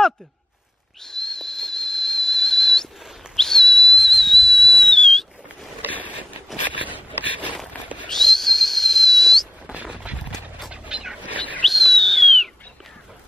Rahat.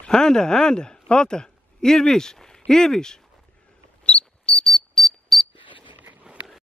Hende, hende. Alta. İrbiş, irbiş.